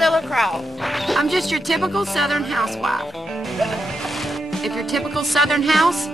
Heather LaCroix. I'm just your typical Southern housewife. If your typical Southern house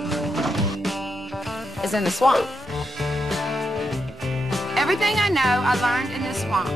Is in the swamp. Everything I know I learned in this swamp.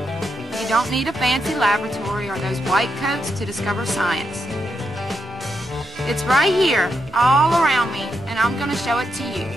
You don't need a fancy laboratory or those white coats to discover science. It's right here, all around me, and I'm gonna show it to you.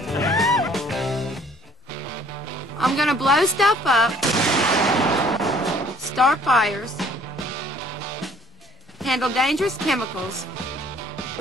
I'm gonna blow stuff up, start fires, handle dangerous chemicals,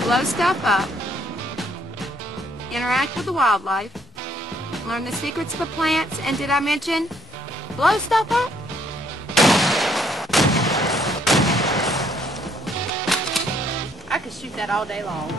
blow stuff up, interact with the wildlife, learn the secrets of the plants, and did I mention blow stuff up? I could shoot that all day long.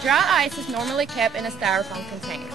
Dry ice is normally kept in a styrofoam container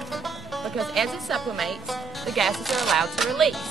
because as it sublimates, the gases are allowed to release.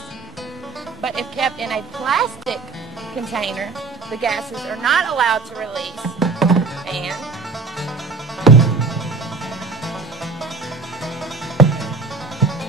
But if kept in a plastic container, the gases are not allowed to release. And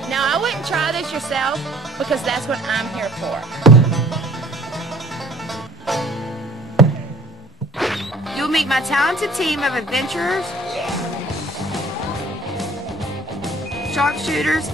now I wouldn't try this yourself because that's what I'm here for. You'll meet my talented team of adventurers, sharpshooters,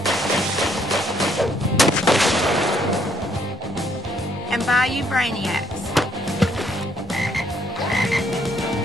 and Bayou Brainiacs.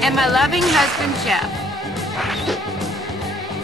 And my loving husband, Jeff.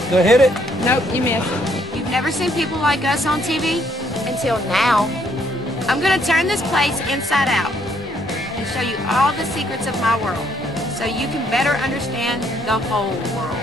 Go hit it. Nope, you missed. You've never seen people like us on TV? Until now. I'm gonna turn this place inside out and show you all the secrets of my world so you can better understand the whole world.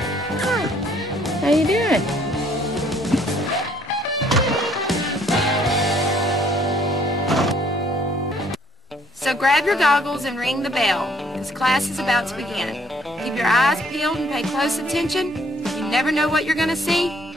How you doing? Grab your goggles and ring the bell, because class is about to begin. Keep your eyes peeled and pay close attention. You never know what you're going to see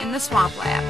in the swamp lab.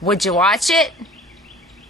Would you watch it?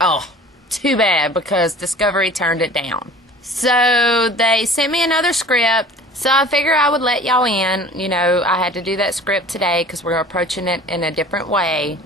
Oh, too bad because Discovery turned it down. So they sent me another script. So I figured I would let y'all in. You know, I had to do that script today because we're approaching it in a different way.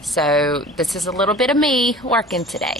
So this is a little bit of me working today.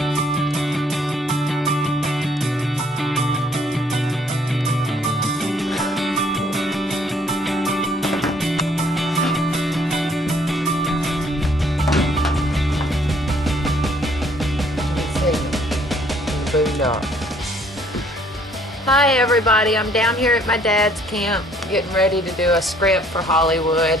Hi everybody, I'm down here at my dad's camp getting ready to do a script for Hollywood.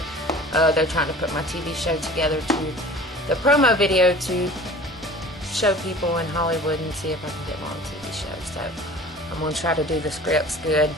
Uh, they're trying to put my TV show together to the promo video to show people in Hollywood and see if I can get them on TV show. So I'm going to try to do the scripts good.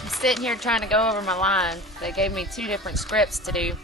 I'm sitting here trying to go over my lines. They gave me two different scripts to do.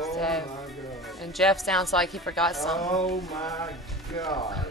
Oh So- my god. And Jeff sounds like he forgot oh something. Oh my god.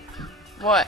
What?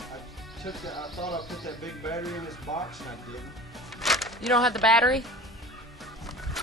I took that. I thought I put that big battery in this box and I didn't. You don't have the battery?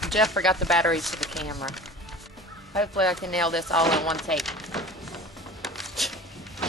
Jeff forgot the battery to the camera. Hopefully I can nail this all in one take.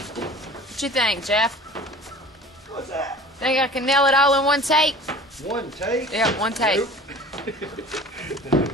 What you think, Jeff? What's that? Think I can nail it all in one take? One take. Yeah, one take. Nope.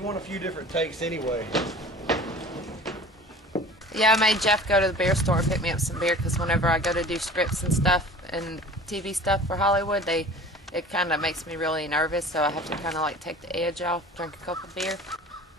you want a few different takes anyway. Yeah, I made Jeff go to the beer store and pick me up some beer because whenever I go to do scripts and stuff and TV stuff for Hollywood, they it kind of makes me really nervous. So I have to kind of like take the edge off, drink a couple of beer.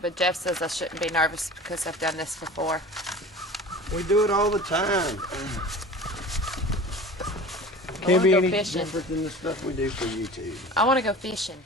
But Jeff says I shouldn't be nervous because I've done this before. We do it all the time. I Can't be go any fishing. different than the stuff we do for YouTube. I want to go fishing.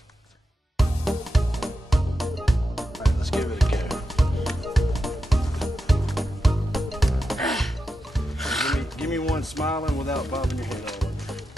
Smiling without bobbing your head all over.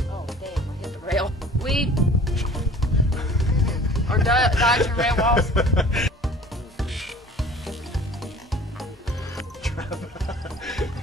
Oh, damn, I hit the rail. We are do- dodging rail walls.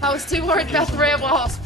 I was too worried about the rail walls.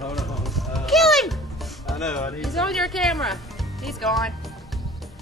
Hold on. Uh, Kill him! I know. I need. He's on your camera. He's gone.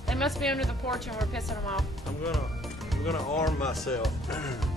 They must be under the porch and we're pissing them off. I'm gonna. I'm gonna arm myself.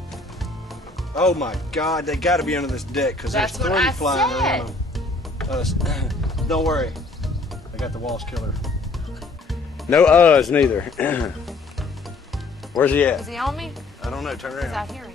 oh my God! They got to be under this deck because there's That's what three I flying said. around uh, them. Us. Don't worry. I got the walls killer. No uhs neither. Where's he at? Is he on me? I don't know. Turn Because I around. hear him.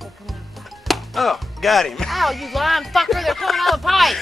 They're coming up. Oh, got him. Ow, you lying fucker, they're coming out of the pipe.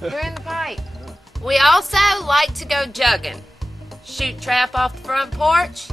They're in the pipe. We also like to go jugging. Shoot trap off the front porch.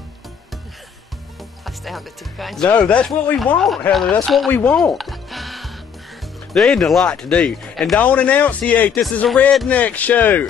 I sounded too country. No, that's what we want, Heather. That's what we want. There isn't a lot to do. And don't enunciate. This is a redneck show.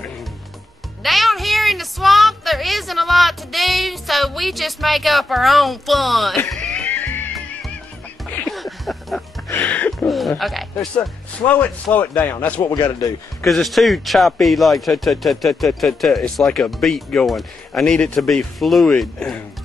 Down here in the swamp, there isn't a lot to do, so we just make up our own fun. okay. There's so, slow it, slow it down. That's what we got to do. Because it's too choppy, like t t t t t t. It's like a beat going. I need it to be fluid,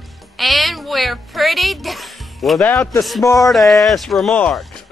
And we're pretty. d- without the smart ass remarks.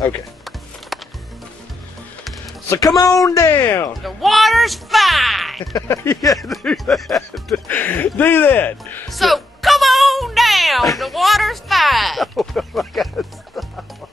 Okay. So come on down. the water's fine. yeah, do that. Do that. So come on down. The water's fine. Oh, I gotta stop.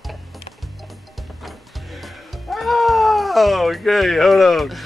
Oh, okay, hold on.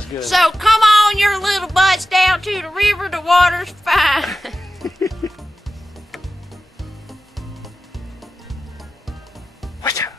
That's good. So come on your little butts down to the river. The water's fine. Watch out.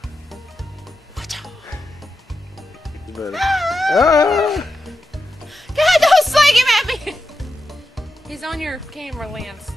You better- Ah. God, don't sling him at me. He's on your camera lens.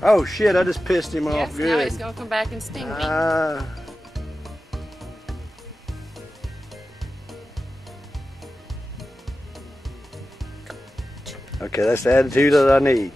Oh shit! I just pissed him Yes, off. now he's gonna come back and sting me. Ah. Okay, that's the attitude that I need.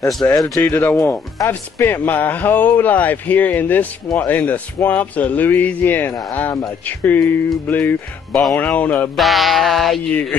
That's the attitude that I want. I've spent my whole life here in this in the swamps of Louisiana. I'm a true blue, born on a bayou.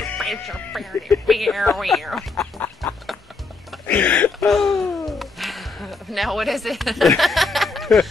now what is it?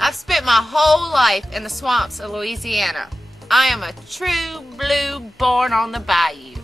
I've spent my whole life in the swamps of Louisiana. I am a true blue born on the bayou.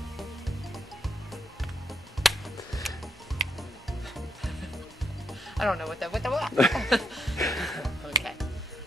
I don't know what that what the what. okay.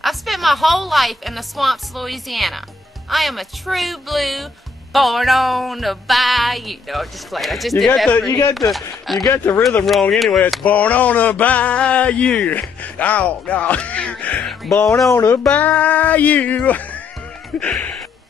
I've spent my whole life in the swamps Louisiana. I am a true blue born on the bayou. No, I just played. I just You did got that the you got the you got the rhythm wrong anyway. It's born on a bayou. Oh no. Born on a bayou.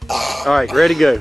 All right, ready go.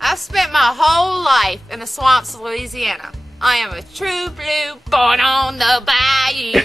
I've spent my whole life in the swamps of Louisiana. I am a true blue born on the bayou.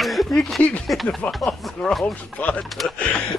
You keep getting the balls in the wrong spot.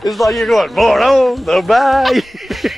It's like you're going born on the bayou.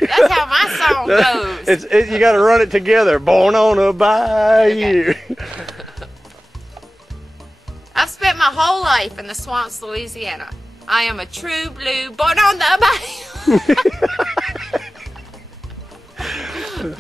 That's how my song goes. It's it, you got to run it together. Born on a bayou. I've spent my whole life in the swamps Louisiana. I am a true blue born on the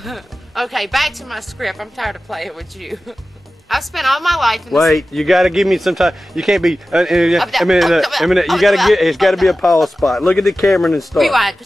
bayou. okay, back to my script. I'm tired of playing with you. I've spent all my life in Wait, you got to give me some time. You can't be. Uh, uh, I mean, uh, I mean, you got to get. It's got to be a pause spot. Look at the camera and start. Rewind.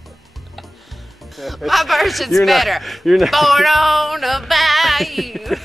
My version's You're not- better. you're not- Born on a bayou.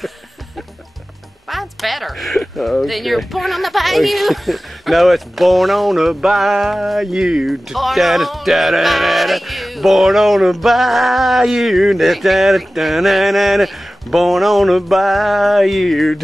Mine's better Okay. than you're born on the bayou. No, it's born on a bayou. Born on a bayou. Born on a bayou. Born on a bayou.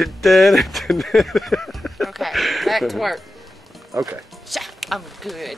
Okay, back to work. Okay. I'm good.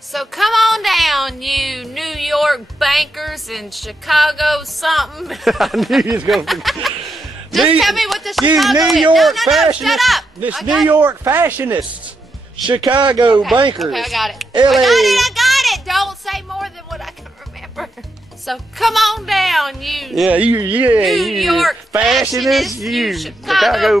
So come on down, you New York bankers and Chicago something. I knew you was gonna. Just tell me what the You Chicago New is. York No, no, no, shut up. This New it. York fashionists, Chicago Okay, bankers, Okay, I got it. LA. I got it. I got it. Don't say more than what I can remember. So come on down, you Yeah, you, yeah, New you York fashionists, fashionists, you Chicago,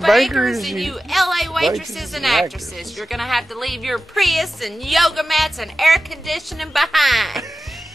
bankers, and you waitresses and actresses. You're gonna have to leave your Prius and yoga mats and air conditioning behind.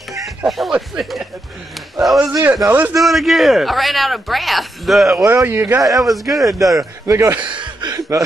that was it. That was it. Now let's do it again. I ran out of breath. Uh, well, you got that was good. No, let go. No,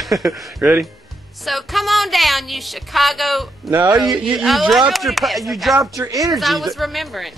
Ready? So come on down, you Chicago. No, Oh, you you, you oh, dropped your what it pa- is, you okay. dropped your energy. I was remembering.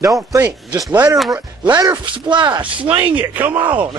Don't think. Just let her let her fly. Sling it. Come on.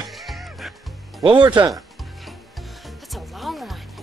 One more time.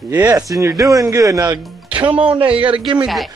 Yes, and you're doing good. Now come on down. You got to give me. the- Okay.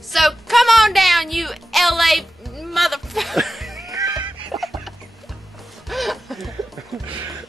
So come on down, you LA motherfucker.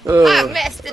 Uh. I messed